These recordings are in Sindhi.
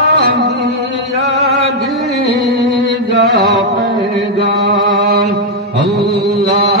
Pandiya dida paigam Allah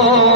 Oh.